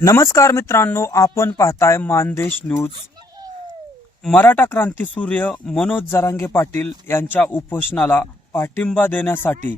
नमस्कार मित्रांनो आपण पाहताय मानदेश न्यूज. मराठा क्रांती सूर्य मनोज जरांगे पाटील यांच्या उपोषणाला पाठिंबा देण्यासाठी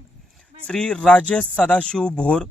श्री राजेश सदाशिव भोर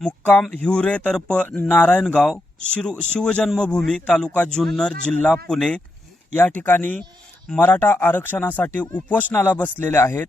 मुक्काम हिवरे तर्फ नारायणगाव शिरू शिवजन्मभूमी तालुका जुन्नर जिल्हा पुणे या ठिकाणी मराठा आरक्षणासाठी उपोषणाला बसलेले आहेत.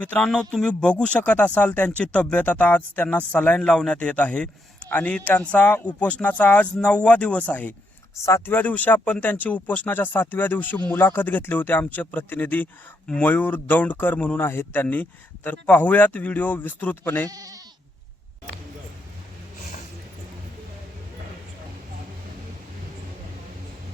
मित्रांनो तुम्ही बघू शकत असाल त्यांची तब्येत. आता आज त्यांना सलाईन लावण्यात येत आहे. आणि त्यांचा उपोषणाचा आज नववा दिवस आहे. सातव्या दिवशी आपण त्यांची उपोषणाच्या सातव्या दिवशी मुलाखत घेतली होती. आमचे प्रतिनिधी मयूर दौंडकर म्हणून आहेत त्यांनी. तर पाहूयात व्हिडिओ विस्तृतपणे.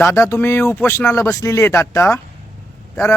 दादा तुम्ही उपोषणाला बसलेले आहेत आत्ता. तर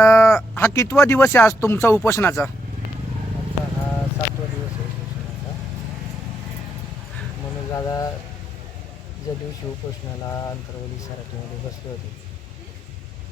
हा कितवा दिवस आहे आज तुमचा उपोषणाचा? आमचा हा सातवा दिवस आहे उपोषणाचा. म्हणून दादा ज्या दिवशी उपोषणाला अंतर्वली सराठीमध्ये बसले होते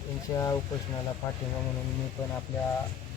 त्यांच्या उपोषणाला पाठिंबा म्हणून मी पण आपल्या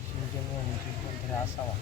शिवजन्मभूमीची कोणतरी असावा.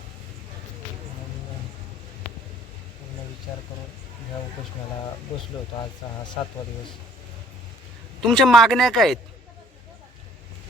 म्हणून पूर्ण विचार करून ह्या उपोषणाला बसलो होतो. आजचा हा सातवा दिवस. तुमच्या मागण्या काय आहेत?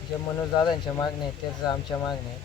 ज्या मनोजदादांच्या मागण्या आहेत त्याच आमच्या मागण्या आहेत.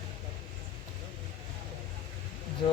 जो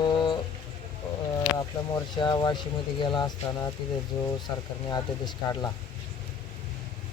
अं, आपला मोर्चा वाशीमध्ये गेला असताना तिथे जो सरकारने अध्यादेश काढला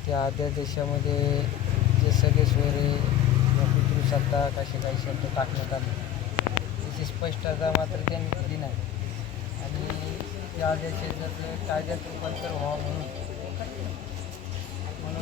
त्या अध्यादेशामध्ये जे सगळे सोयरे पितृसत्ता कसे काही शब्द टाकण्यात आले. त्याची स्पष्टता मात्र त्यांनी दिली नाही. आणि त्या अध्यादेशाचं कायद्यात रूपांतर व्हावं म्हणून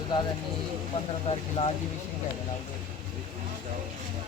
दादांनी पंधरा तारखेला अधिवेशन घ्यायला लावलं.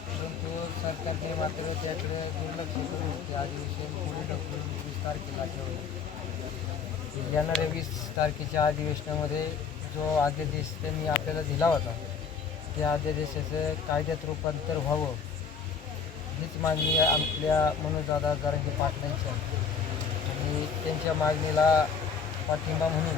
परंतु सरकारने मात्र त्याकडे दुर्लक्ष करून ते अधिवेशन पुढे ढकलून वीस तारखेला ठेवलं. येणाऱ्या वीस तारखेच्या अधिवेशनामध्ये जो अध्यादेश त्यांनी आपल्याला दिला होता त्या अध्यादेशाचं कायद्यात रूपांतर व्हावं हीच मागणी आपल्या मनोजदादा जारंगे पाटलांची आहे. आणि त्यांच्या मागणीला पाठिंबा म्हणून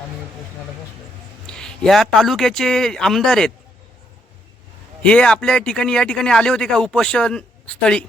आम्ही उपोषणाला बसलो या तालुक्याचे आमदार आहेत. हे आपल्या ठिकाणी या ठिकाणी आले होते का उपोषण स्थळी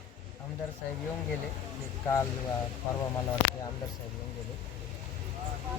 आमदार साहेब येऊन गेले. ते काल अ, परवा मला वाटते आमदार साहेब येऊन गेले.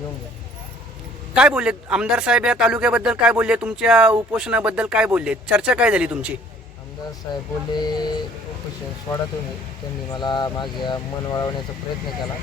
येऊन गेले. काय बोलले? आमदार साहेब या तालुक्याबद्दल काय बोलले? तुमच्या उपोषणाबद्दल काय बोलले? चर्चा काय झाली तुमची? आमदार साहेब बोलले उपोषण सोडा तुम्ही. त्यांनी मला माझ्या मन वळवण्याचा प्रयत्न केला.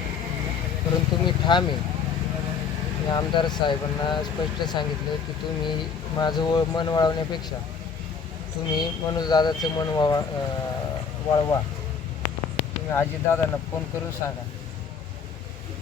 परंतु मी ठाम आहे. मी आमदार साहेबांना स्पष्ट सांगितलं की तुम्ही माझं व मन वळवण्यापेक्षा तुम्ही मनोजदादाचं मन वळवा वळवा तुम्ही आजीदादांना फोन करून सांगा.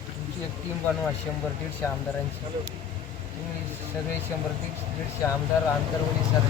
तुमची एक टीम बनवा शंभर दीडशे आमदारांची. तुम्ही सगळे शंभर दीड दीडशे आमदार आंतरवली सर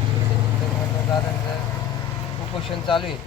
मनोजदादांचं उपोषण चालू आहे.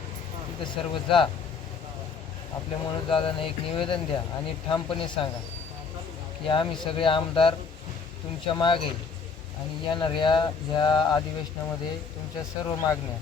तिथं सर्व जा. आपल्या मनोजदादांना एक निवेदन द्या आणि ठामपणे सांगा. की आम्ही सगळे आमदार तुमच्या मागे आणि येणाऱ्या या अधिवेशनामध्ये तुमच्या सर्व मागण्या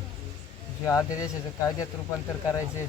जे अध्यादेशाचं कायद्यात रूपांतर करायचे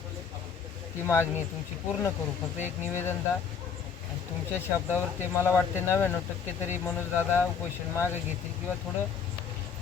ती मागणी तुमची पूर्ण करू. फक्त एक निवेदन द्या. आणि तुमच्या शब्दावर ते मला वाटते नव्याण्णव टक्के तरी मनोजदादा उपोषण मागे घेतील किंवा थोडं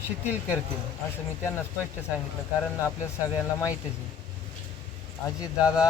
शिथिल करतील असं मी त्यांना स्पष्ट सांगितलं. कारण आपल्या सगळ्यांना माहीतच आहे. अजितदादा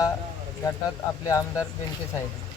गटात आपले आमदार बेंके आहेत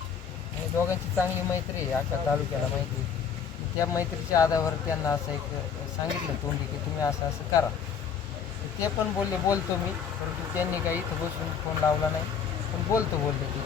आणि दोघांची चांगली मैत्री आहे अख्खा तालुक्याला माहिती आहे. त्या मैत्रीच्या आधारावर त्यांना असं एक सांगितलं तोंडी की तुम्ही असं असं करा. ते पण बोलले बोलतो मी परंतु त्यांनी काही इथं बसून फोन लावला नाही. पण बोलतो बोलले ते.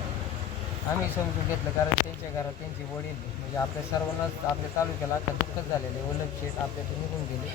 आम्ही समजून घेतलं कारण त्यांच्या घरात त्यांचे वडील म्हणजे आपल्या सर्वांनाच आपल्या तालुक्याला आता दुःखच झालेलं आहे. वल्लभ शेठ आपल्यातून निघून गेले.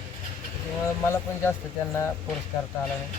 त्यामुळे मला पण जास्त त्यांना फोर्स करता आला नाही.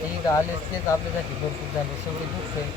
ते इथं आलेच तेच आपल्यासाठी भरपूर झाले. सगळे दुःख आहे.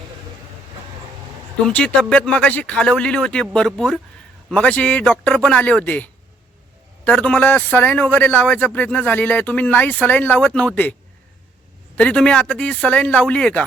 तुमची तब्येत मगाशी खालवलेली होती भरपूर. मगाशी डॉक्टर पण आले होते. तर तुम्हाला सलाईन वगैरे लावायचा प्रयत्न झालेला आहे. तुम्ही नाही सलाईन लावत नव्हते. तरी तुम्ही आता ती सलाईन लावली आहे का?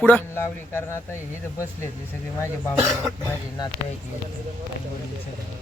पुढं? लावली कारण आता हे तर बसले सगळे माझे भाऊ माझे नातेवाईक माझे वडील सगळे.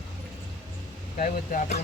काय होतं आपण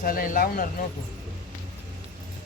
सलाईन लावणार नव्हतो.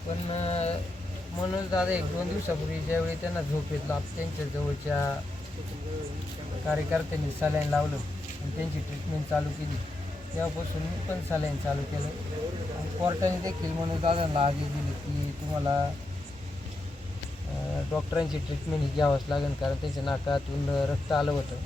पण अं, म्हणून दादा एक दोन दिवसापूर्वी ज्यावेळी त्यांना झोप येतला त्यांच्या जवळच्या कार्यकर्त्यांनी सलाईन लावलं आणि त्यांची ट्रीटमेंट चालू केली. तेव्हापासून मी पण सलाईन चालू केलं. आणि कोर्टाने देखील म्हणून दादांना आदेश दिले की तुम्हाला डॉक्टरांची ट्रीटमेंट ही घ्यावंच लागेल कारण त्याच्या नाकातून रक्त आलं होतं.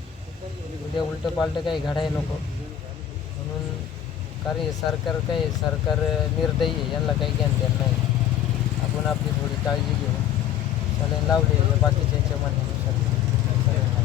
उद्या उलटं पालटं काही घडाय नको. म्हणून कारण हे सरकार काय सरकार निर्दयी आहे यांना काही ज्ञान देत नाही. आपण आपली थोडी काळजी घेऊ सलाईन लावली बाकीच्या म्हणण्यानुसार सलाईन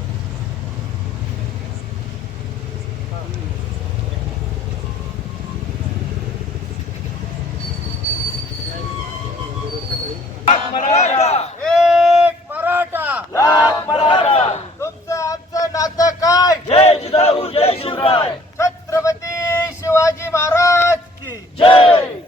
लावली. एक मराठा लाख मराठा तुमचं आमचं नातं काय जय जिजाऊ जय शिवराय छत्रपती शिवाजी महाराज की जय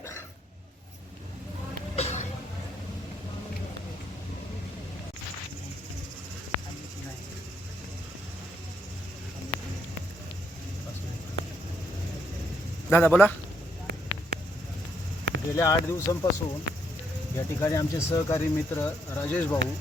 दादा बोला. गेल्या आठ दिवसांपासून या ठिकाणी आमचे सहकारी मित्र राजेश भाऊ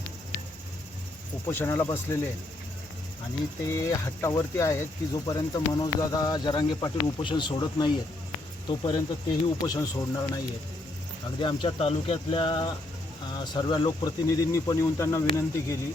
उपोषणाला बसलेले आहेत. आणि ते हट्टावरती आहेत की जोपर्यंत मनोजदादा जरांगे पाटील उपोषण सोडत नाही आहेत तोपर्यंत तेही उपोषण सोडणार नाही आहेत. अगदी आमच्या तालुक्यातल्या सर्व लोकप्रतिनिधींनी पण येऊन त्यांना विनंती केली.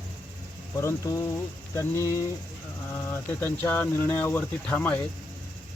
परंतु त्यांनी ते त्यांच्या निर्णयावरती ठाम आहेत.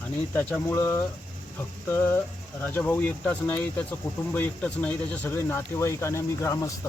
आणि त्याच्यामुळं फक्त राजाभाऊ एकटाच नाही त्याचं कुटुंब एकटंच नाही त्याचे सगळे नातेवाईक आणि आम्ही ग्रामस्थ.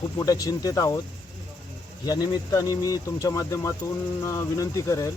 खूप मोठ्या चिंतेत आहोत. या निमित्ताने मी तुमच्या माध्यमातून विनंती करेल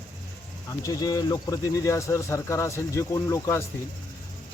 आमचे जे लोकप्रतिनिधी असेल सरकार असेल जे कोण लोक असतील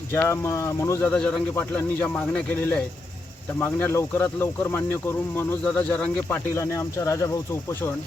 ज्या म मनोजदादा जरांगे पाटलांनी ज्या मागण्या केलेल्या आहेत त्या मागण्या लवकरात लवकर मान्य करून मनोजदादा जरांगे पाटील आणि आमच्या राजाभाऊचं उपोषण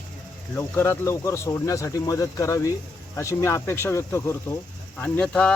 लवकरात लवकर सोडण्यासाठी मदत करावी अशी मी अपेक्षा व्यक्त करतो. अन्यथा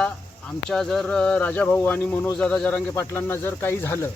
आमच्या जर राजाभाऊ आणि मनोजदादा जरांगे पाटलांना जर काही झालं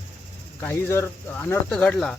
काही जर अनर्थ घडला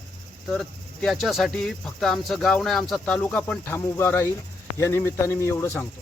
तर त्याच्यासाठी फक्त आमचं गाव नाही आमचा तालुका पण ठाम उभा राहील या निमित्ताने मी एवढं सांगतो.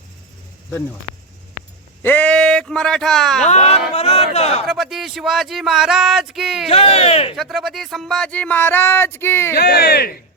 धन्यवाद. एक मराठा. छत्रपती शिवाजी महाराज की. छत्रपती संभाजी महाराज की.